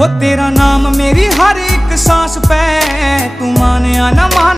ਹੋ ਤੇਰਾ ਨਾਮ ਮੇਰੀ ਹਰ ਇੱਕ ਸਾਹ ਪੈ ਤੂੰ ਮਾਨਿਆ ਨਾ ਮਾਨ